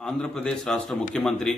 ఆంధ్రప్రదేశ్ రాష్ట్ర ముఖ్యమంత్రి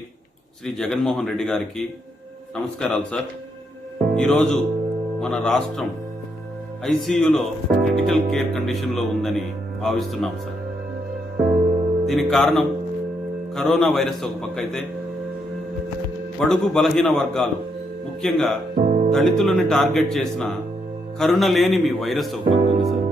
శ్రీ జగన్మోహన్ రెడ్డి గారికి నమస్కారాలు సార్. ఈరోజు మన రాష్ట్రం ఐసీయూలో క్రిటికల్ కేర్ కండిషన్లో ఉందని భావిస్తున్నాం సార్. దీనికి కారణం కరోనా వైరస్ ఒక పక్క అయితే బడుగు బలహీన వర్గాలు ముఖ్యంగా దళితులను టార్గెట్ చేసిన కరుణ లేని మీ వైరస్ ఒక పక్క ఉంది సార్.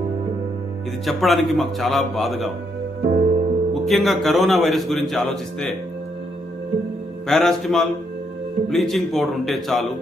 ఇది చెప్పడానికి మాకు చాలా బాధగా ఉంది. ముఖ్యంగా కరోనా వైరస్ గురించి ఆలోచిస్తే పారాస్టిమాల్ బ్లీచింగ్ పౌడర్ ఉంటే చాలు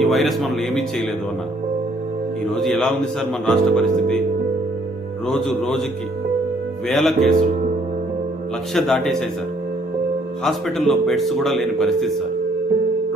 ఈ వైరస్ మనల్ని ఏమీ చేయలేదు అన్నారు ఈరోజు ఎలా ఉంది సార్ మన రాష్ట్ర పరిస్థితి? రోజు రోజుకి వేల కేసులు లక్ష దాటేశాయి సార్. హాస్పిటల్లో బెడ్స్ కూడా లేని పరిస్థితి సార్.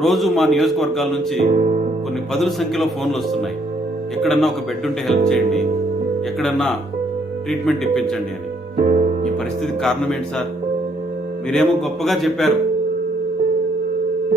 రోజు మా నియోజకవర్గాల నుంచి కొన్ని పదుల సంఖ్యలో ఫోన్లు వస్తున్నాయి. ఎక్కడన్నా ఒక బెడ్ ఉంటే హెల్ప్ చేయండి ఎక్కడన్నా ట్రీట్మెంట్ ఇప్పించండి అని. ఈ పరిస్థితికి కారణం ఏంటి సార్? మీరేమో గొప్పగా చెప్పారు.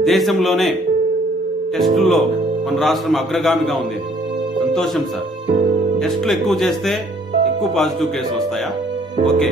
దేశంలోనే టెస్టుల్లో మన రాష్ట్రం అగ్రగామిగా ఉంది. సంతోషం సార్. టెస్టులు ఎక్కువ చేస్తే ఎక్కువ పాజిటివ్ కేసులు వస్తాయా? ఓకే.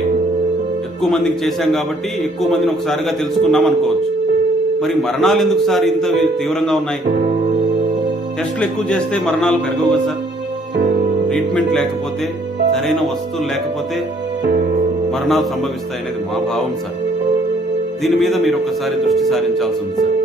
ఎక్కువ మందికి చేశాం కాబట్టి ఎక్కువ మందిని ఒకసారిగా తెలుసుకున్నాం అనుకోవచ్చు. మరి మరణాలు ఎందుకు సార్ ఇంత తీవ్రంగా ఉన్నాయి? టెస్టులు ఎక్కువ చేస్తే మరణాలు పెరగవు కదా సార్. ట్రీట్మెంట్ లేకపోతే సరైన వస్తువులు లేకపోతే మరణాలు సంభవిస్తాయనేది మా భావం సార్. దీని మీద మీరు ఒక్కసారి దృష్టి సారించాల్సి ఉంది సార్.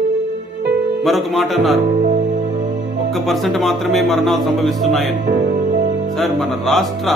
మరొక మాట అన్నారు. ఒక్క పర్సెంట్ మాత్రమే మరణాలు సంభవిస్తున్నాయని. సార్ మన రాష్ట్ర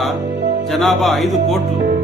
జనాభా ఐదు కోట్లు.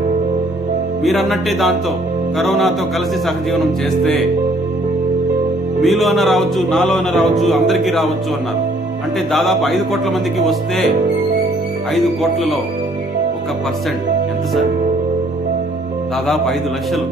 మీరన్నట్టే దాంతో కరోనాతో కలిసి సహజీవనం చేస్తే మీలో అన్న రావచ్చు నాలో అన్న రావచ్చు అందరికీ రావచ్చు అన్నారు. అంటే దాదాపు ఐదు కోట్ల మందికి వస్తే ఐదు కోట్లలో ఒక పర్సెంట్ ఎంత సార్. దాదాపు ఐదు లక్షలు.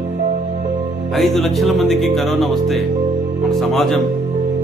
ఐదు లక్షల మందికి కరోనా వస్తే మన సమాజం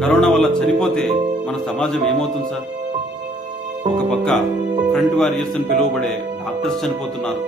కరోనా వల్ల చనిపోతే మన సమాజం ఏమవుతుంది సార్? ఒక పక్క ఫ్రంట్ వారియర్స్ అని పిలువబడే డాక్టర్స్ చనిపోతున్నారు.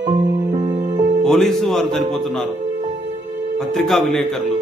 పోలీసు వారు చనిపోతున్నారు. పత్రికా విలేకరులు.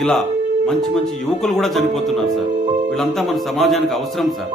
ఇలా మంచి మంచి యువకులు కూడా చనిపోతున్నారు సార్. వీళ్ళంతా మన సమాజానికి అవసరం సార్.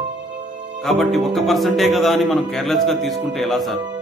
కాబట్టి ఒక్క పర్సెంటే కదా అని మనం కేర్లెస్గా తీసుకుంటే ఎలా సార్?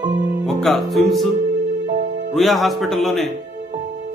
ఒక్క స్విమ్స్ రుయా హాస్పిటల్లోనే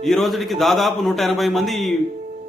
ఈ రోజుకి దాదాపు నూట ఎనభై మంది ఈ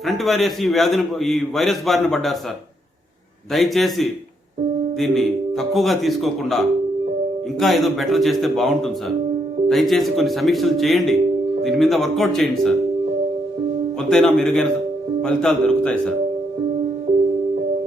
ఫ్రంట్ వైరస్ ఈ వ్యాధిని ఈ వైరస్ బారిన పడ్డారు సార్. దయచేసి దీన్ని తక్కువగా తీసుకోకుండా ఇంకా ఏదో బెటర్ చేస్తే బాగుంటుంది సార్. దయచేసి కొన్ని సమీక్షలు చేయండి. దీని మీద వర్కౌట్ చేయండి సార్. కొంతైనా మెరుగైన ఫలితాలు దొరుకుతాయి సార్.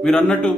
మీరు అన్నట్టు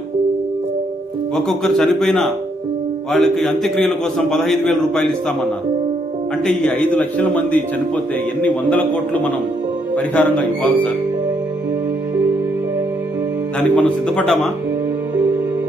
ఒక్కొక్కరు చనిపోయిన వాళ్ళకి అంత్యక్రియల కోసం పదహైదు వేల రూపాయలు ఇస్తామన్నారు. అంటే ఈ ఐదు లక్షల మంది చనిపోతే ఎన్ని వందల కోట్లు మనం పరిహారంగా ఇవ్వాలి సార్? దానికి మనం సిద్ధపడ్డామా?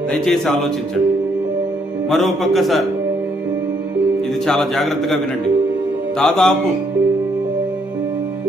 దయచేసి ఆలోచించండి. మరో పక్క సార్ ఇది చాలా జాగ్రత్తగా వినండి. దాదాపు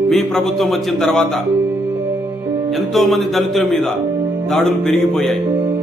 మీ ప్రభుత్వం వచ్చిన తర్వాత ఎంతో మంది దళితుల మీద దాడులు పెరిగిపోయాయి.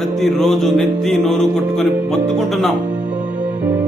ప్రతిరోజు నెత్తి నోరు కొట్టుకొని మొత్తుకుంటున్నాం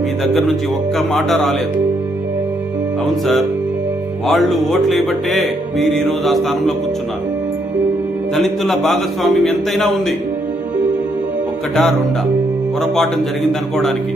మీ దగ్గర నుంచి ఒక్క మాట రాలేదు. అవును సార్ వాళ్ళు ఓట్లు వేయబట్టే మీరు ఈరోజు ఆ స్థానంలో కూర్చున్నారు. దళితుల భాగస్వామ్యం ఎంతైనా ఉంది. ఒక్కటా రెండా? జరిగింది జరిగిందనుకోవడానికి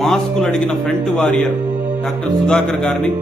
మాస్కులు అడిగిన ఫ్రంట్ వారియర్ డాక్టర్ సుధాకర్ గారిని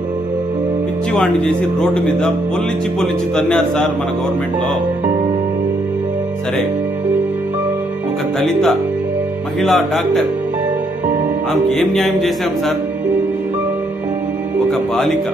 పిచ్చివాణ్ణి చేసి రోడ్డు మీద పొల్లిచ్చి పొల్లిచ్చి తన్నారు సార్ మన గవర్నమెంట్లో. సరే దళిత మహిళా డాక్టర్. ఆమెకి ఏం న్యాయం చేశాం సార్? ఒక బాలిక.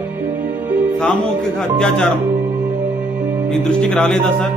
సామూహిక అత్యాచారం. మీ దృష్టికి రాలేదా సార్?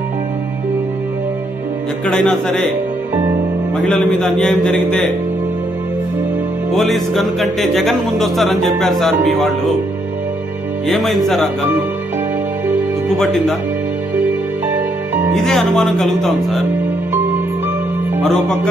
ఎక్కడైనా సరే మహిళల మీద అన్యాయం జరిగితే పోలీస్ గన్ కంటే జగన్ ముందొస్తారని చెప్పారు సార్ మీ వాళ్ళు. ఏమైంది సార్ ఆ గన్ను? ఉప్పు పట్టిందా? ఇదే అనుమానం కలుగుతాం సార్. మరోపక్క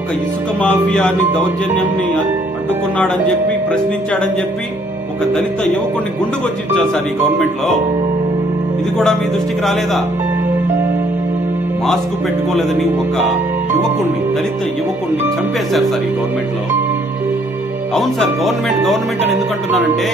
ఒక ఇసుక మాఫియాని దౌర్జన్యంని అడ్డుకున్నాడని చెప్పి ప్రశ్నించాడని చెప్పి ఒక దళిత యువకుడిని గుండుకు వచ్చించారు సార్ ఈ గవర్నమెంట్లో ఇది కూడా మీ దృష్టికి రాలేదా? మాస్క్ పెట్టుకోలేదని ఒక యువకుణ్ణి దళిత యువకుణ్ణి చంపేశారు సార్ ఈ గవర్నమెంట్లో అవును సార్ గవర్నమెంట్ గవర్నమెంట్ అని ఎందుకంటున్నానంటే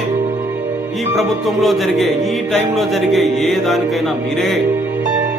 ఈ ప్రభుత్వంలో జరిగే ఈ టైంలో జరిగే ఏ దానికైనా మీరే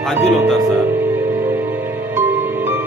బాధ్యులు అవుతారు సార్.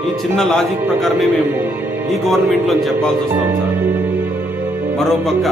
ఈ చిన్న లాజిక్ ప్రకారమే మేము ఈ గవర్నమెంట్లో చెప్పాల్సి వస్తాం సార్. మరో పక్క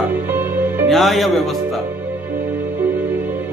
న్యాయ వ్యవస్థ.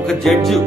ఒక జడ్జు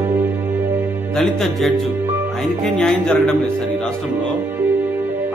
దళిత జడ్జు ఆయనకే న్యాయం జరగడం లేదు సార్ ఈ రాష్ట్రంలో.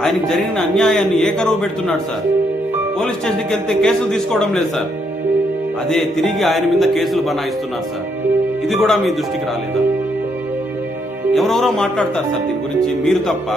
ఆయనకి జరిగిన అన్యాయాన్ని ఏకరువు పెడుతున్నాడు సార్. పోలీస్ స్టేషన్కి వెళ్తే కేసులు తీసుకోవడం లేదు సార్. అదే తిరిగి ఆయన మీద కేసులు బనాయిస్తున్నారు సార్. ఇది కూడా మీ దృష్టికి రాలేదా? ఎవరెవరో మాట్లాడతారు సార్ దీని గురించి. మీరు తప్ప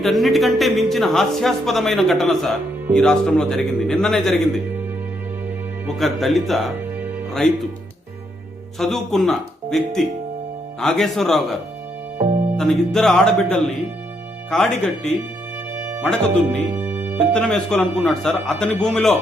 వీటన్నిటికంటే మించిన హాస్యాస్పదమైన ఘటన సార్ ఈ రాష్ట్రంలో జరిగింది. నిన్ననే జరిగింది. ఒక దళిత రైతు చదువుకున్న వ్యక్తి నాగేశ్వరరావు గారు తన ఇద్దరు ఆడబిడ్డల్ని కాడిగట్టి మడక దున్ని విత్తనం వేసుకోవాలనుకున్నాడు సార్. అతని భూమిలో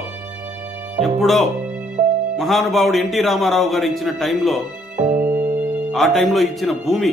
ఎప్పుడో మహానుభావుడు ఎన్టీ రామారావు గారు ఇచ్చిన టైంలో ఆ టైంలో ఇచ్చిన భూమి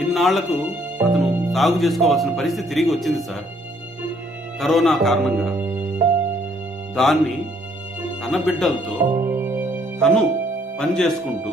ఇన్నాళ్ళకు అతను సాగు చేసుకోవాల్సిన పరిస్థితి తిరిగి వచ్చింది సార్. కరోనా కారణంగా. దాన్ని తన బిడ్డలతో తను పని చేసుకుంటూ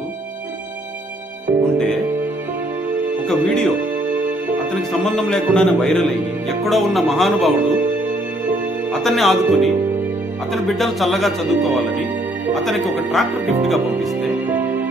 ఉంటే ఒక వీడియో అతనికి సంబంధం లేకుండానే వైరల్ అయ్యి ఎక్కడో ఉన్న మహానుభావుడు అతన్ని ఆదుకొని అతని బిడ్డలు చల్లగా చదువుకోవాలని అతనికి ఒక ట్రాక్టర్ గిఫ్ట్గా పంపిస్తే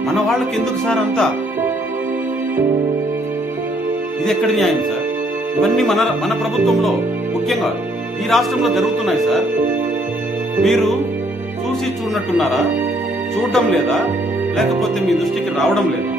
మన వాళ్ళకి ఎందుకు సార్ అంతా ఇది ఎక్కడి న్యాయం సార్? ఇవన్నీ మన మన ప్రభుత్వంలో ముఖ్యంగా ఈ రాష్ట్రంలో జరుగుతున్నాయి సార్. మీరు చూసి చూడనట్టున్నారా? చూడడం లేదా? లేకపోతే మీ దృష్టికి రావడం లేదా?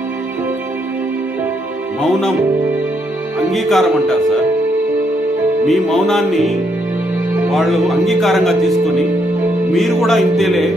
మౌనం అంగీకారం అంటారు సార్. మీ మౌనాన్ని వాళ్ళు అంగీకారంగా తీసుకొని మీరు కూడా ఇంతేలే.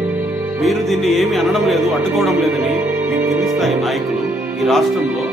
మీరు దీన్ని ఏమీ అనడం లేదు అడ్డుకోవడం లేదని మీ కింది స్థాయి నాయకులు ఈ రాష్ట్రంలో.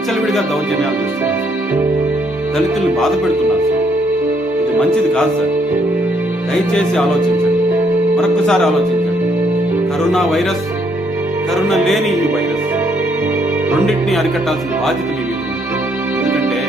విచ్చలవిడిగా దౌర్జన్యాలు చేస్తున్నారు దళితుల్ని బాధ పెడుతున్నారు సార్. ఇది మంచిది కాదు సార్. దయచేసి ఆలోచించండి. మరొకసారి ఆలోచించండి. కరోనా వైరస్ కరోనా లేని ఈ వైరస్ రెండింటిని అరికట్టాల్సిన బాధ్యత మీ మీద ఎందుకంటే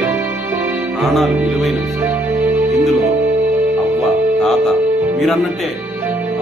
ప్రాణాలు విలువైనవి సార్. ఇందులో అవ్వ తాత మీరన్నట్టే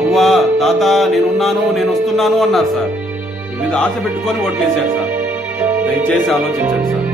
అవ్వ తాత నేనున్నాను నేను వస్తున్నాను అన్నారు సార్. మీ మీద ఆశ పెట్టుకొని ఓట్లేశారు సార్. దయచేసి ఆలోచించండి సార్.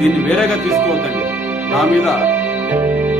దీన్ని వేరేగా తీసుకోవద్దండి. నా మీద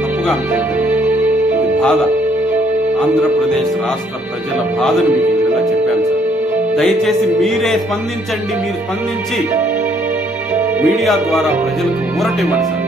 తప్పుగా అనుకోవద్దండి. ఇది బాధ. ఆంధ్రప్రదేశ్ రాష్ట్ర ప్రజల బాధను మీకు ఈ విధంగా చెప్పాను సార్. దయచేసి మీరే స్పందించండి మీరు స్పందించి మీడియా ద్వారా ప్రజలకు ఊరటివ్వండి సార్.